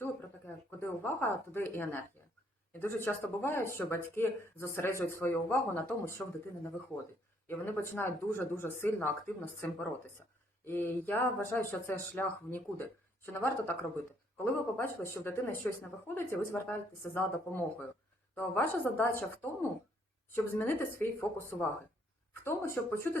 чули про таке, куди увага, туди і енергія. І дуже часто буває, що батьки зосереджують свою увагу на тому, що в дитини не виходить. І вони починають дуже-дуже сильно, активно з цим боротися. І я вважаю, що це шлях в нікуди, що не варто так робити. Коли ви побачили, що в дитини щось не виходить, і ви звертаєтеся за допомогою, то ваша задача в тому, щоб змінити свій фокус уваги, в тому, щоб почути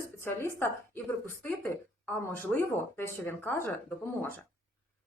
спеціаліста і припустити, а можливо, те, що він каже, допоможе.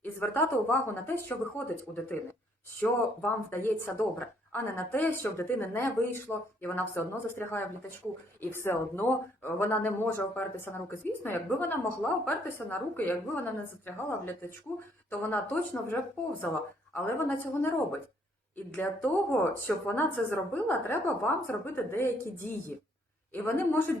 І звертати увагу на те, що виходить у дитини, що вам вдається добре, а не на те, що в дитини не вийшло, і вона все одно застрягає в літачку, і все одно е, вона не може опертися на руки. Звісно, якби вона могла опертися на руки, якби вона не застрягала в літачку, то вона точно вже повзала, але вона цього не робить. І для того, щоб вона це зробила, треба вам зробити деякі дії. І вони можуть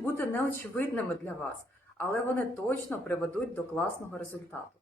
бути неочевидними для вас, але вони точно приведуть до класного результату.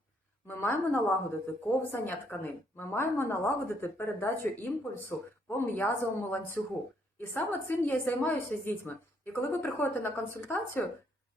Ми маємо налагодити ковзання тканин, ми маємо налагодити передачу імпульсу по м'язовому ланцюгу. І саме цим я й займаюся з дітьми. І коли ви приходите на консультацію,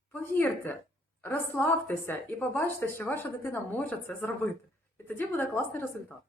повірте, розслабтеся і побачите, що ваша дитина може це зробити. І тоді буде класний результат.